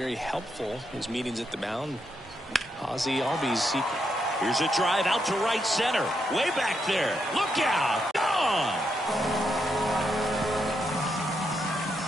very helpful. His meetings at the mound. Ozzie Albies. He... Here's a drive out to right center. Way back there. Look out. Gone.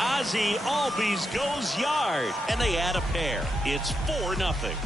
Ozzie Albies goes yard. And they add a pair. It's 4 nothing.